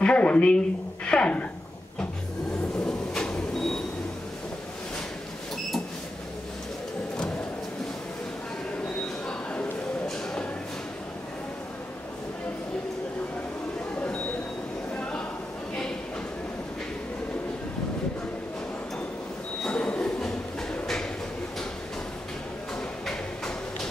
Våning 5.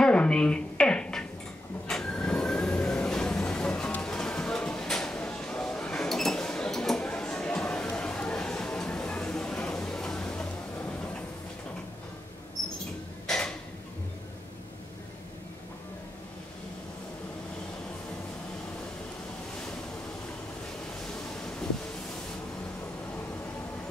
Våning 1.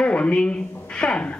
Våning 5.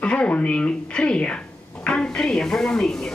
Våning 3. Entrévåning.